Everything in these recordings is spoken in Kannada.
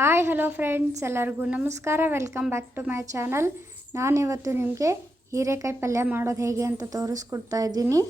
ಹಾಯ್, ಹಲೋ ಫ್ರೆಂಡ್ಸ್, ಎಲ್ಲರಿಗೂ ನಮಸ್ಕಾರ. Welcome back to my channel. ನಾನಿವತ್ತು ನಿಮಗೆ ಹೀರೆಕಾಯಿ ಪಲ್ಯ ಮಾಡೋದು ಹೇಗೆ ಅಂತ ತೋರಿಸ್ಕೊಡ್ತಾ ಇದ್ದೀನಿ.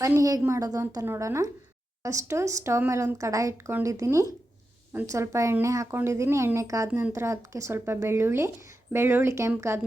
ಬನ್ನಿ, ಹೇಗೆ ಮಾಡೋದು ಅಂತ ನೋಡೋಣ. ಫಸ್ಟು ಸ್ಟವ್ ಮೇಲೆ ಒಂದು ಕಡಾಯಿ ಇಟ್ಕೊಂಡಿದ್ದೀನಿ. ಒಂದು ಸ್ವಲ್ಪ ಎಣ್ಣೆ ಹಾಕ್ಕೊಂಡಿದ್ದೀನಿ ಎಣ್ಣೆ ಕಾದ ನಂತರ ಅದಕ್ಕೆ ಸ್ವಲ್ಪ ಬೆಳ್ಳುಳ್ಳಿ. ಬೆಳ್ಳುಳ್ಳಿ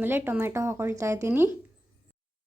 ಮೇಲೆ ಟೊಮೆಟೊ ಹಾಕ್ಕೊಳ್ತಾ ಇದ್ದೀನಿ.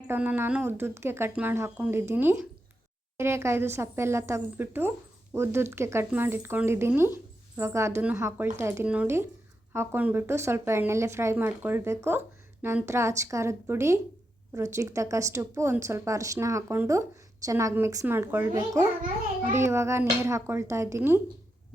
ಟೊಮೆಟೊನ ನಾನು ಉದ್ದುದ್ದಕ್ಕೆ ಕಟ್ ಮಾಡಿ ಹಾಕ್ಕೊಂಡಿದ್ದೀನಿ ಹೀರೆಕಾಯ್ದು ಸಪ್ಪೆಲ್ಲ ತೆಗೆದ್ಬಿಟ್ಟು ಉದ್ದುದ್ದಕ್ಕೆ ಕಟ್ ಮಾಡಿ ಇಟ್ಕೊಂಡಿದ್ದೀನಿ. ಇವಾಗ ಅದನ್ನು ಹಾಕ್ಕೊಳ್ತಾ ಇದ್ದೀನಿ ನೋಡಿ. ಹಾಕ್ಕೊಂಡ್ಬಿಟ್ಟು ಸ್ವಲ್ಪ ಎಣ್ಣೆಲೆ ಫ್ರೈ ಮಾಡ್ಕೊಳ್ಬೇಕು. ನಂತರ ಖಾರದ ಪುಡಿ, ರುಚಿಗೆ ತಕ್ಕಷ್ಟು ಉಪ್ಪು, ಒಂದು ಸ್ವಲ್ಪ ಅರಿಶಿನ ಹಾಕ್ಕೊಂಡು ಚೆನ್ನಾಗಿ ಮಿಕ್ಸ್ ಮಾಡ್ಕೊಳ್ಬೇಕು. ನೋಡಿ, ಇವಾಗ ನೀರು ಹಾಕ್ಕೊಳ್ತಾ ಇದ್ದೀನಿ.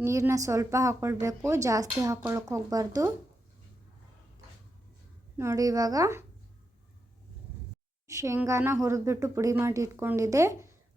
ನೀರನ್ನ ಸ್ವಲ್ಪ ಹಾಕ್ಕೊಳ್ಬೇಕು ಜಾಸ್ತಿ ಹಾಕ್ಕೊಳಕ್ಕೆ ಹೋಗಬಾರ್ದು. ನೋಡಿ, ಇವಾಗ ಶೇಂಗಾನ ಹುರಿದ್ಬಿಟ್ಟು ಪುಡಿ ಮಾಡಿ ಇಟ್ಕೊಂಡಿದ್ದೆ.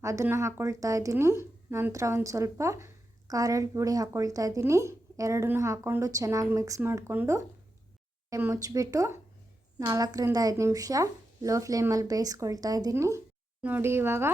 ಅದನ್ನು ಹಾಕ್ಕೊಳ್ತಾ ಇದ್ದೀನಿ. ನಂತರ ಒಂದು ಸ್ವಲ್ಪ ಖಾರದ ಪುಡಿ ಹಾಕ್ಕೊಳ್ತಾ ಇದ್ದೀನಿ. ಎರಡನ್ನೂ ಹಾಕ್ಕೊಂಡು ಚೆನ್ನಾಗಿ ಮಿಕ್ಸ್ ಮಾಡಿಕೊಂಡು ಮುಚ್ಚಿಬಿಟ್ಟು ನಾಲ್ಕರಿಂದ ಐದು ನಿಮಿಷ ಲೋ ಫ್ಲೇಮಲ್ಲಿ ಬೇಯಿಸ್ಕೊಳ್ತಾ ಇದ್ದೀನಿ. ನೋಡಿ, ಇವಾಗ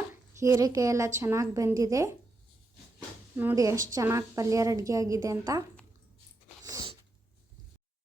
ಹೀರೆಕಾಯಿ ಎಲ್ಲ ಚೆನ್ನಾಗಿ ಬೆಂದಿದೆ. ನೋಡಿ, ಎಷ್ಟು ಚೆನ್ನಾಗಿ ಪಲ್ಯ ರೆಡಿಯಾಗಿದೆ ಅಂತ.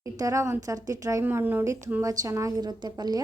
ಈ ಥರ ಒಂದು ಸರ್ತಿ ಟ್ರೈ ಮಾಡಿ ನೋಡಿ, ತುಂಬ ಚೆನ್ನಾಗಿರುತ್ತೆ ಪಲ್ಯ.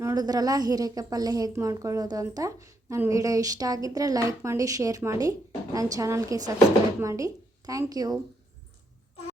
ನೋಡಿದ್ರಲ್ಲ, ಹೀರೆಕಾಯಿ ಪಲ್ಯ ಹೇಗೆ ಮಾಡ್ಕೊಳ್ಳೋದು ಅಂತ. ನನ್ನ ವಿಡಿಯೋ ಇಷ್ಟ ಆಗಿದ್ದರೆ ಲೈಕ್ ಮಾಡಿ, ಶೇರ್ ಮಾಡಿ. ನನ್ನ ಚಾನಲ್ಗೆ ಸಬ್ಸ್ಕ್ರೈಬ್ ಮಾಡಿ. Thank you.